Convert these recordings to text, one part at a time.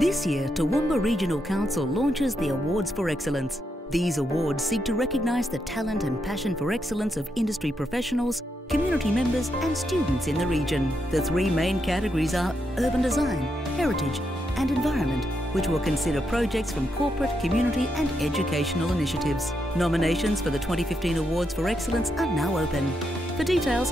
This year, Toowoomba Regional Council launches the Awards for Excellence. These awards seek to recognise the talent and passion for excellence of industry professionals, community members, and students in the region. The three main categories are urban design, heritage, and environment, which will consider projects from corporate, community, and educational initiatives. Nominations for the 2015 Awards for Excellence are now open. For details,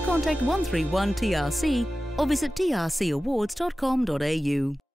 contact 131 TRC or visit trcawards.com.au.